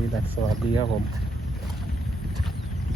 วีดัสสวัสดีครับผม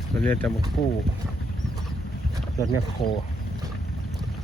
เราเรียกจะมากู้รถแมคโคร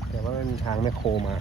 แต่ว่าไม่มีทางแมคโครมา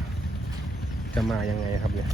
จะมายังไงครับเนี่ย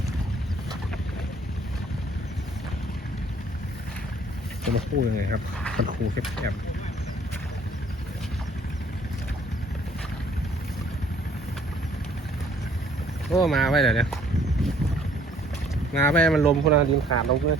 จะมากู้ยังไงครับคันคูแคบๆโอ้มาไปเดี๋ยวเนี่ยมาไปมันลมคนละดินขาดลงเลย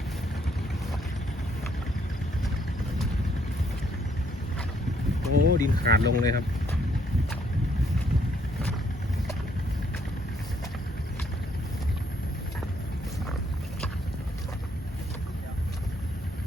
อ้ดินขาดลงเลยครับ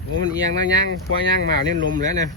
โอ้มันเอียงแล้วย่างควางย่างมาเล่นลมแล้วเนี่ย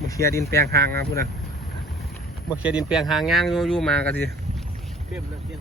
มาเคลียดินแปลงทางนะพูดนะมาเคลียดินแปลงทางย่างอยู่มากันทีเรียบเลยเรียบ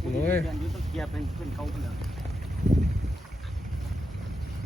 โอ้ย เรียนต้องเคลียร์เป็นขึ้นเขาเปลือก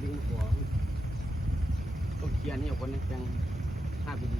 ดึงหัวต้องเคลียร์นี่เอาคนนึงยังห้าปีดี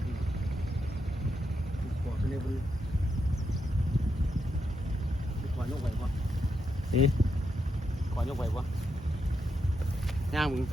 หัวขึ้นเลยบนขวานกไหวปะนี่ขวานกไหวปะย่างมึงดู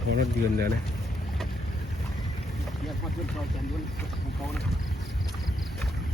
เขารถเดือนเดี๋ยวนเลยเนด้วยของเขานะ อั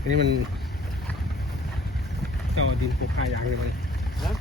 นนี้มันเจ้าดินโปกคายางใช่ไหมฮะ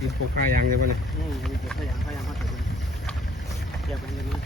ดินโปกคายางใช่ไหมเนี่ยอืมอันนี้เป็นพยายามพยายามมาถึงเคลียร์เป็นอย่างนี้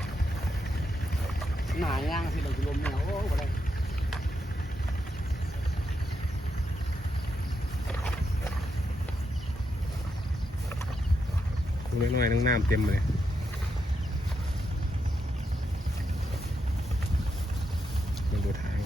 หนาย่างสิเราจะลมเนี่ยโอ้โหอะไรตรงนี้น้อยน้ำน้ำเต็มเลยมาดูทาง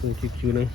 ซื้อคิวๆนึง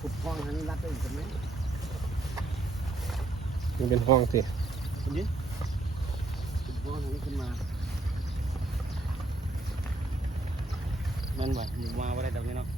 ขุดคลองหันรัดได้อีกไหมมันเป็นห้องสิคุณยินขุดคลองหันขึ้นมา มันไหวมาว่าได้ดอกนี้เนาะ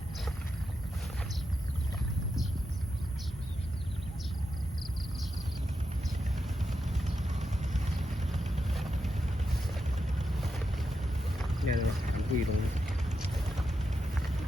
เนี่ยเราถาม คุยตรงนี้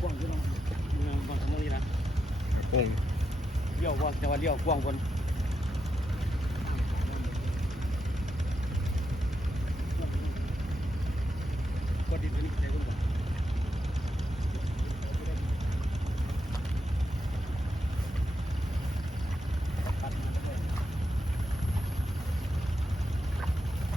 กว้างขึ้นเนาะมันบางครั้งนี่นะหาโป้งเลี้ยวว่าแต่ว่าเลี้ยวกว้างคนก็ดินตัวนี้ใส่คนก่อน